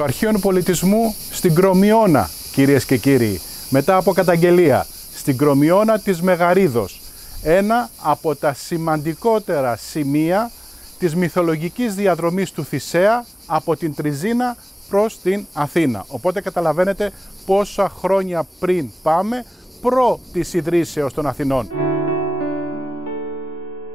το Αρχείο Πολιτισμού στην Κρομιώνα, κυρίες και κύριοι, μετά από καταγγελία, στην Κρομιώνα της Μεγαρίδος, ένα από τα σημαντικότερα σημεία της μυθολογικής διαδρομής του Θησέα από την Τριζίνα προς την Αθήνα. Οπότε καταλαβαίνετε πόσα χρόνια πριν πάμε προ της ιδρύσεως των Αθηνών.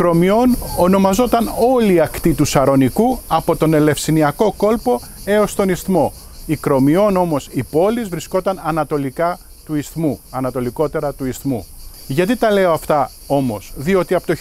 Κρομιών ονομαζόταν όλη η ακτή του Σαρονικού από τον Ελευσινιακό κόλπο έως τον Ισθμό. Η Κρομιών όμως η πόλη βρισκόταν ανατολικά του Ισθμού, ανατολικότερα του Ισθμού. Γιατί τα λέω αυτά όμως, διότι από το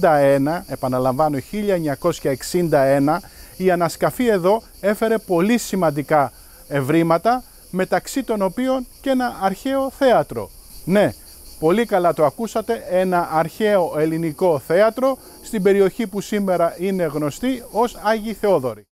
1961, επαναλαμβάνω 1961, η ανασκαφή εδώ έφερε πολύ σημαντικά ευρήματα, μεταξύ των οποίων και ένα αρχαίο θέατρο. Ναι, Πολύ καλά το ακούσατε, ένα αρχαίο ελληνικό θέατρο στην περιοχή που σήμερα είναι γνωστή ως Άγιοι Θεόδωροι.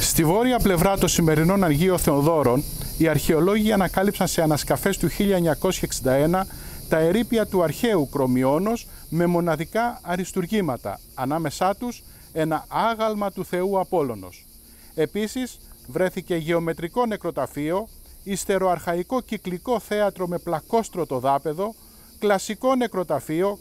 Στη βόρεια πλευρά των σημερινών Αγίων Θεοδόρων, οι αρχαιολόγοι ανακάλυψαν σε ανασκαφές του 1961 τα ερήπια του αρχαίου Κρομιώνος με μοναδικά αριστουργήματα, ανάμεσά τους ένα άγαλμα του Θεού Απόλλωνος. Επίσης βρέθηκε γεωμετρικό νεκροταφείο ιστεροαρχαϊκό κυκλικό θέατρο με πλακόστρωτο δάπεδο, κλασικό νεκροταφείο,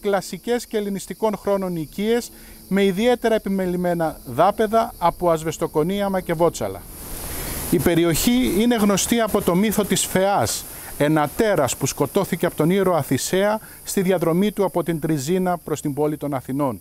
κλασικές και ελληνιστικών χρόνων οικίες με ιδιαίτερα επιμελημένα δάπεδα από ασβεστοκονίαμα και βότσαλα. Η περιοχή είναι γνωστή από το μύθο της Φεάς, ένα τέρας που σκοτώθηκε από τον ήρωα Θησέα στη διαδρομή του από την Τριζίνα προς την πόλη των Αθηνών.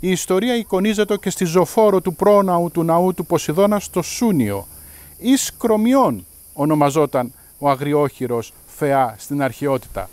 Η ιστορία εικονίζεται και στη ζωφόρο του πρόναου του ναού του Ποσειδώνα στο Σούνιο. Εις Κρομιών, ονομαζόταν ο αγριόχειρος Φεά στην αρχαιότητα.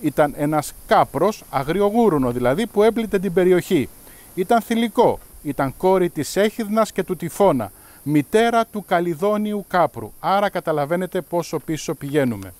Ήταν ένας κάπρος, αγριογούρουνο δηλαδή, που έπλητε την περιοχή. Ήταν θηλυκό, ήταν κόρη της Έχιδνας και του Τυφώνα, μητέρα του Καλιδόνιου Κάπρου, άρα καταλαβαίνετε πόσο πίσω πηγαίνουμε.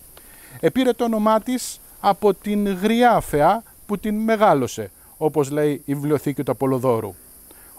Επήρε το όνομά της από την γριά Φεά που την μεγάλωσε, όπως λέει η βιβλιοθήκη του Απολοδόρου.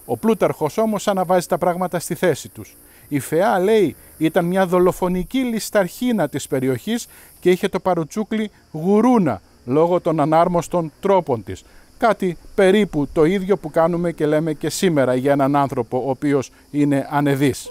Ο Πλούταρχος όμως αναβάζει τα πράγματα στη θέση τους. Η Φεά λέει ήταν μια δολοφονική λισταρχίνα της περιοχής και είχε το παρουτσούκλι γουρούνα λόγω των ανάρμοστων τρόπων της. Κάτι περίπου το ίδιο που κάνουμε και λέμε και σήμερα για έναν άνθρωπο ο οποίος είναι ανεδής.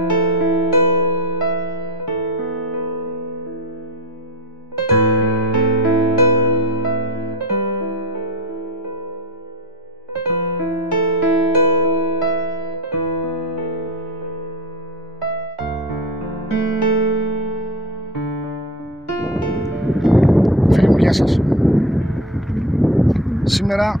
Σήμερα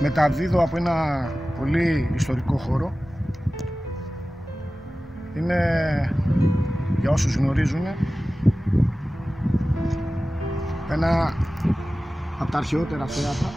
μεταδίδω από ένα πολύ ιστορικό χώρο. Είναι, για όσους γνωρίζουν, ένα από τα αρχαιότερα θέατα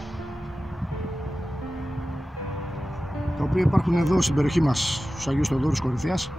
τα οποία υπάρχουν εδώ στην περιοχή μας στους Αγίους Θεοδόρους Κορυφαίας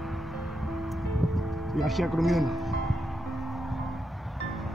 η αρχαία Κρομιώνα.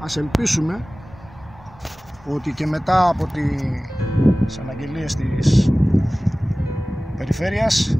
Ας ελπίσουμε ότι και μετά από τις αναγγελίες της περιφέρειας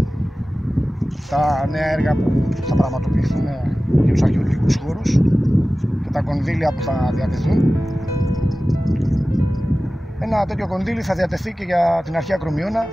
τα νέα έργα που θα πραγματοποιηθούν για τους αρχαιολογικούς χώρους και τα κονδύλια που θα διατεθούν ένα τέτοιο κονδύλι θα διατεθεί και για την αρχαία Κρομιώνα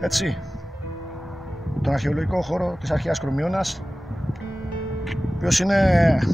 έτσι τον αρχαιολογικό χώρο της αρχαίας Κρομιώνας ο οποίος είναι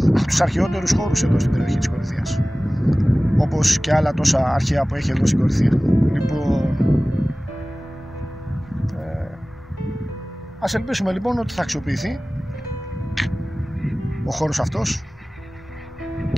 από τους αρχαιότερους χώρους εδώ στην περιοχή της Κορυθίας όπως και άλλα τόσα αρχαία που έχει εδώ στην Κορυθία. Λοιπόν, ε, Ας ελπίσουμε λοιπόν ότι θα αξιοποιηθεί ο χώρος αυτός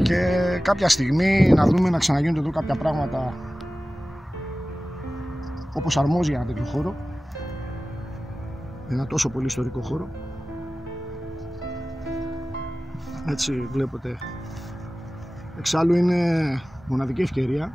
και κάποια στιγμή να δούμε να ξαναγίνονται εδώ κάποια πράγματα όπως αρμόζει για ένα τέτοιο χώρο ένα τόσο πολύ ιστορικό χώρο έτσι βλέπετε εξάλλου είναι μοναδική ευκαιρία.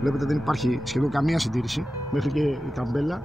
Βλέπετε δεν υπάρχει σχεδόν καμία συντήρηση μέχρι και η ταμπέλα.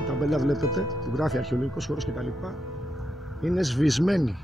Η ταμπέλα βλέπετε που γράφει αρχαιολογικός χώρος κτλ είναι σβησμένη.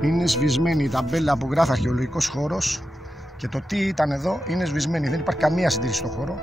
Είναι σβησμένη η ταμπέλα που γράφει αρχαιολογικός χώρος και το τι ήταν εδώ είναι σβησμένη. Δεν υπάρχει καμία συντήρηση στο χώρο.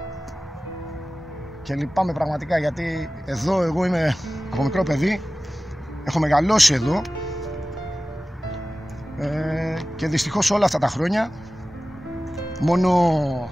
Και λυπάμαι πραγματικά γιατί εδώ εγώ είμαι από μικρό παιδί. Έχω μεγαλώσει εδώ ε, και δυστυχώς όλα αυτά τα χρόνια μόνο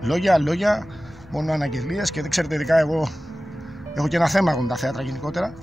λόγια, λόγια, μόνο αναγγελίες και δεν ξέρετε ειδικά εγώ έχω και ένα θέμα εγώ με τα θέατρα γενικότερα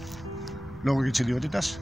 λόγω και της ιδιότητας.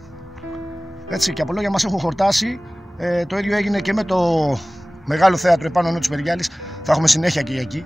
Έτσι και από λόγια μας έχουν χορτάσει. Ε, το ίδιο έγινε και με το μεγάλο θέατρο επάνω ενώ του Περιγιάλης θα έχουμε συνέχεια και εκεί.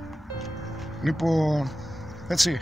Λοιπόν έτσι.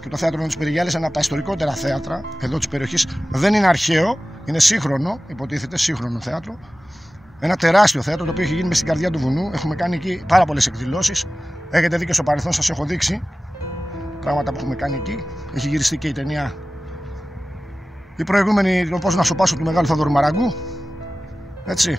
Και το θέατρο τη Περιγιάλη, ένα από τα ιστορικότερα θέατρα εδώ της περιοχής. Δεν είναι αρχαίο, είναι σύγχρονο, υποτίθεται σύγχρονο θέατρο. Ένα τεράστιο θέατρο το οποίο έχει γίνει μες στην καρδιά του βουνού. Έχουμε κάνει εκεί πάρα πολλές εκδηλώσεις. Έχετε δει και στο παρελθόν, σας έχω δείξει πράγματα που έχουμε κάνει εκεί. Έχει γυριστεί και η ταινία. Η προηγούμενη, το πώς να σοπάσω του μεγάλου Θοδωρού Μαραγκού. Έτσι.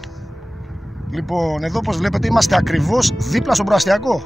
Λοιπόν, εδώ όπως βλέπετε είμαστε ακριβώς δίπλα στον προαστιακό.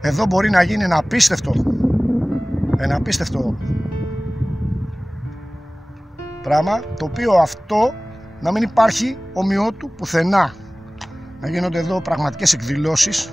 Εδώ μπορεί να γίνει ένα απίστευτο ένα απίστευτο πράγμα το οποίο αυτό να μην υπάρχει ομοιότου πουθενά. Να γίνονται εδώ πραγματικές εκδηλώσεις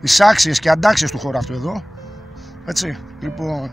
εισάξιες και αντάξιες του χώρου αυτού εδώ. Έτσι λοιπόν.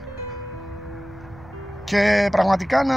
Και πραγματικά να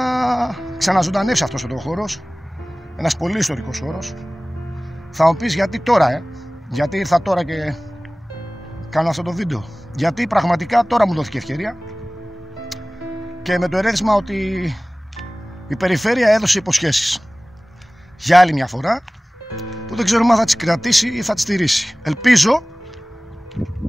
ξαναζωντανεύσει αυτός ο χώρος ένας πολύ ιστορικός χώρος. Θα μου πεις γιατί τώρα ε; γιατί ήρθα τώρα και κάνω αυτό το βίντεο; Γιατί πραγματικά τώρα μου δόθηκε ευκαιρία και με το ερέθισμα ότι η περιφέρεια έδωσε υποσχέσεις για άλλη μια φορά που δεν ξέρουμε αν θα τις κρατήσει ή θα τις στηρίσει. Ελπίζω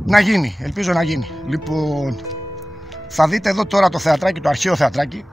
να γίνει, ελπίζω να γίνει. Λοιπόν, θα δείτε εδώ τώρα το θεατράκι, το αρχαίο θεατράκι.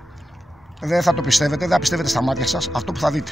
Δεν θα το πιστεύετε, δεν θα πιστεύετε στα μάτια σας αυτό που θα δείτε.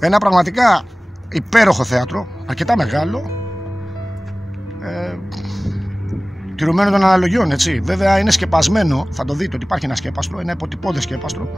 Ένα πραγματικά υπέροχο θέατρο, αρκετά μεγάλο. Ε, τηρουμένο των αναλογιών, έτσι. Βέβαια είναι σκεπασμένο, θα το δείτε ότι υπάρχει ένα σκέπαστρο, ένα υποτυπώδες σκέπαστρο,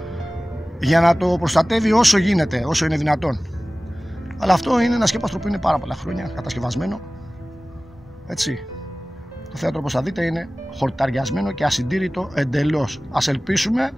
για να το προστατεύει όσο γίνεται, όσο είναι δυνατόν. Αλλά αυτό είναι ένα σκέπαστρο που είναι πάρα πολλά χρόνια κατασκευασμένο. Έτσι. Το θέατρο, όπως θα δείτε, είναι χορταριασμένο και ασυντήρητο εντελώς. Α ελπίσουμε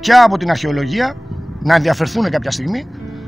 και από την αρχαιολογία να ενδιαφερθούν κάποια στιγμή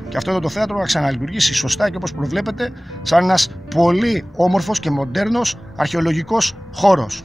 και αυτό εδώ το θέατρο να ξαναλειτουργήσει σωστά και όπως προβλέπετε σαν ένας πολύ όμορφος και μοντέρνος αρχαιολογικός χώρος.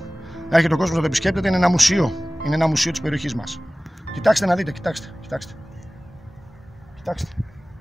Να έρχεται ο κόσμος να το επισκέπτεται, είναι ένα μουσείο. Είναι ένα μουσείο της περιοχής μας. Κοιτάξτε να δείτε, κοιτάξτε, κοιτάξτε. Κοιτάξτε,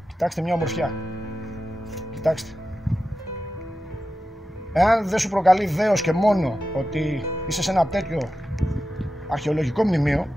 κοιτάξτε μια ομορφιά. Κοιτάξτε. Εάν δεν σου προκαλεί δέος και μόνο ότι είσαι σε ένα τέτοιο αρχαιολογικό μνημείο,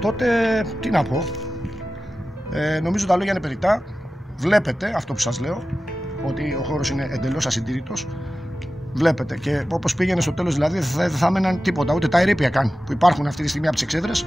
τότε τι να πω, ε, νομίζω τα λόγια είναι περιτά. Βλέπετε αυτό που σας λέω, ότι ο χώρος είναι εντελώς ασυντηρήτως. Βλέπετε και όπως πήγαινε στο τέλος δηλαδή δεν θα, μέναν τίποτα, ούτε τα ερήπια καν που υπάρχουν αυτή τη στιγμή από τις εξέδρες.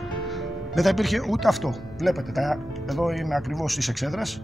Δεν θα υπήρχε ούτε αυτό. Βλέπετε, τα, εδώ είμαι ακριβώς στις εξέδρες.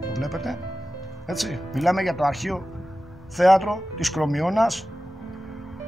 Το βλέπετε. Έτσι. Μιλάμε για το αρχείο θέατρο της Κρομιώνας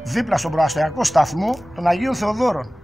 δίπλα στον προαστιακό σταθμό των Αγίων Θεοδόρων.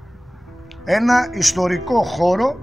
Ένα ιστορικό χώρο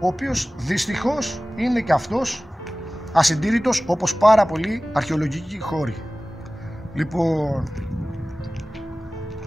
ο οποίος δυστυχώς είναι και αυτός ασυντήρητος όπως πάρα πολλοί αρχαιολογικοί χώροι. Λοιπόν,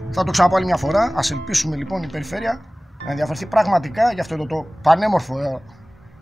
θα το ξαναπώ άλλη μια φορά. Ας ελπίσουμε λοιπόν η περιφέρεια να ενδιαφερθεί πραγματικά για αυτό το, το πανέμορφο ε,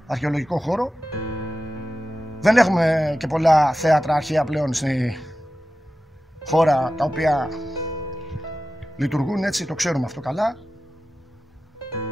αρχαιολογικό χώρο. Δεν έχουμε και πολλά θέατρα αρχαία πλέον στη χώρα τα οποία λειτουργούν έτσι, το ξέρουμε αυτό καλά.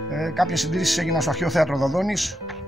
Ε, Κάποιες συντήρησει έγιναν στο αρχαίο θέατρο Δοδόνη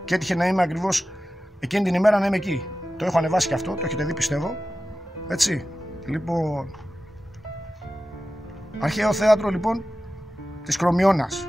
και έτυχε να είμαι ακριβώς εκείνη την ημέρα να είμαι εκεί. Το έχω ανεβάσει και αυτό, το έχετε δει πιστεύω. Έτσι. Λοιπόν. Αρχαίο θέατρο λοιπόν της Κρομιώνας.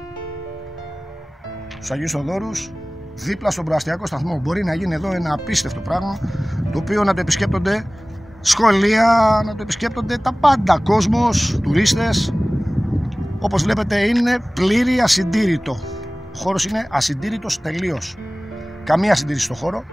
Στους Αγίους Οδόρους, δίπλα στον προαστιακό σταθμό. Μπορεί να γίνει εδώ ένα απίστευτο πράγμα το οποίο να το επισκέπτονται σχολεία, να το επισκέπτονται τα πάντα. Κόσμος, τουρίστες, όπως βλέπετε είναι πλήρη ασυντήρητο. Ο χώρος είναι ασυντήρητος τελείως. Καμία συντήρηση στο χώρο.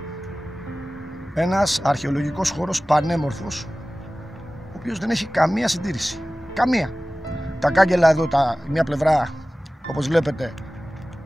Ένας αρχαιολογικός χώρος πανέμορφος, ο οποίος δεν έχει καμία συντήρηση. Καμία. Τα κάγκελα εδώ, τα μία πλευρά, όπως βλέπετε,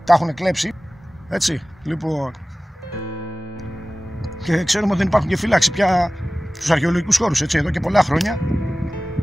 τα έχουν κλέψει. Έτσι, λοιπόν. Και ξέρουμε ότι δεν υπάρχουν και φύλαξη πια στους αρχαιολογικούς χώρους, έτσι, εδώ και πολλά χρόνια.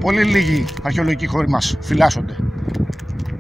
Πολύ λίγοι αρχαιολογικοί χώροι μας φυλάσσονται.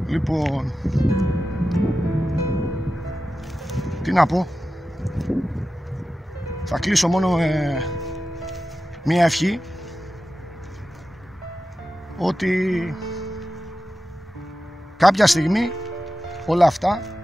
Λοιπόν, τι να πω, θα κλείσω μόνο ε, μία ευχή ότι κάποια στιγμή όλα αυτά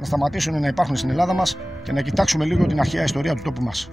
να σταματήσουν να υπάρχουν στην Ελλάδα μας και να κοιτάξουμε λίγο την αρχαία ιστορία του τόπου μας.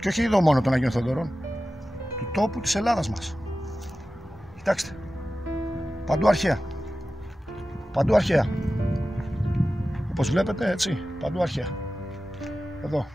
Και όχι εδώ μόνο των Αγίων Θεοδωρών, του τόπου της Ελλάδας μας. Κοιτάξτε, παντού αρχαία. Παντού αρχαία. Όπως βλέπετε έτσι, παντού αρχαία. Εδώ.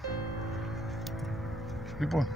Λοιπόν,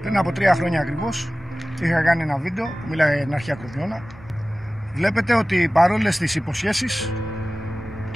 πριν από τρία χρόνια ακριβώς είχα κάνει ένα βίντεο που μιλάει για την αρχαία Κρουβιώνα. Βλέπετε ότι παρόλες τις υποσχέσεις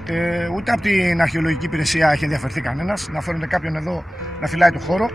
ε, ούτε από την αρχαιολογική υπηρεσία έχει ενδιαφερθεί κανένας να φέρουν κάποιον εδώ να φυλάει το χώρο,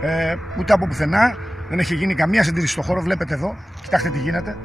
ε, ούτε από πουθενά δεν έχει γίνει καμία συντήρηση στο χώρο. Βλέπετε εδώ, κοιτάξτε τι γίνεται.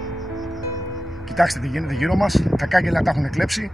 Κοιτάξτε τι γίνεται γύρω μας. Τα κάγκελα τα έχουν κλέψει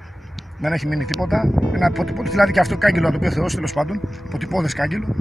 δεν έχει μείνει τίποτα. Ένα αποτυπώδε, δηλαδή και αυτό κάγκελο το οποίο Θεός τέλος πάντων, αποτυπώδες κάγκελο.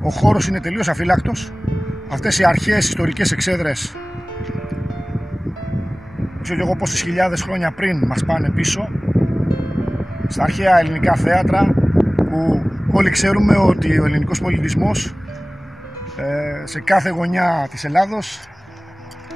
Ο χώρος είναι τελείως αφύλακτος. Αυτές οι αρχαίε ιστορικές εξέδρες, ξέρω εγώ πόσες χιλιάδες χρόνια πριν μας πάνε πίσω, στα αρχαία ελληνικά θέατρα που όλοι ξέρουμε ότι ο ελληνικός πολιτισμός ε, σε κάθε γωνιά της Ελλάδος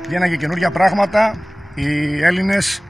γίνανε καινούργια πράγματα. Οι Έλληνες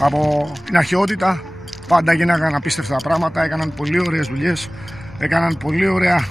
από την αρχαιότητα πάντα γίναγαν απίστευτα πράγματα, έκαναν πολύ ωραίες δουλειές, έκαναν πολύ ωραία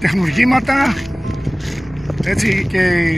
τεχνουργήματα έτσι και οι,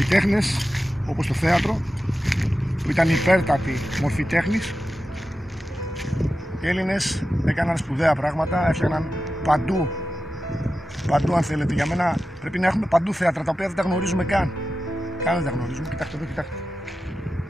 οι τέχνες όπως το θέατρο που ήταν υπέρτατη μορφή τέχνης. Οι Έλληνες έκαναν σπουδαία πράγματα, έφτιαναν παντού παντού αν θέλετε. Για μένα πρέπει να έχουμε παντού θέατρα τα οποία δεν τα γνωρίζουμε καν. Καν δεν τα γνωρίζουμε, κοιτάξτε εδώ, κοιτάξτε.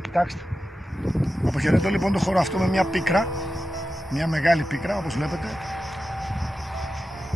Κοιτάξτε. Αποχαιρετώ λοιπόν το χώρο αυτό με μια πίκρα, μια μεγάλη πίκρα όπως βλέπετε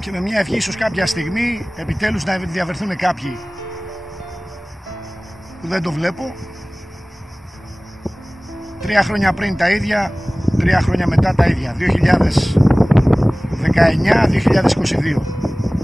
και με μια ευχή ίσως κάποια στιγμή επιτέλους να διαβερθούν κάποιοι που δεν το βλέπω τρία χρόνια πριν τα ίδια τρία χρόνια μετά τα ίδια 2019-2022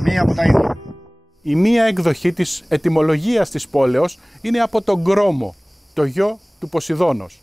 μία από τα ίδια η μία εκδοχή της ετυμολογίας της πόλεως είναι από τον Γκρόμο, το γιο του Ποσειδώνος.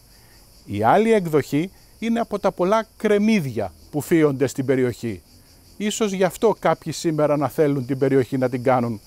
Η άλλη εκδοχή είναι από τα πολλά κρεμμύδια που φύονται στην περιοχή. Ίσως γι' αυτό κάποιοι σήμερα να θέλουν την περιοχή να την κάνουν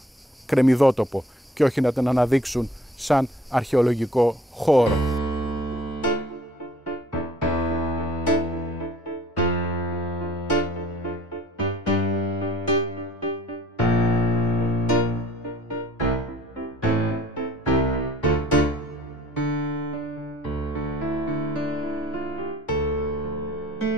κρεμμυδότοπο και όχι να την αναδείξουν σαν αρχαιολογικό χώρο.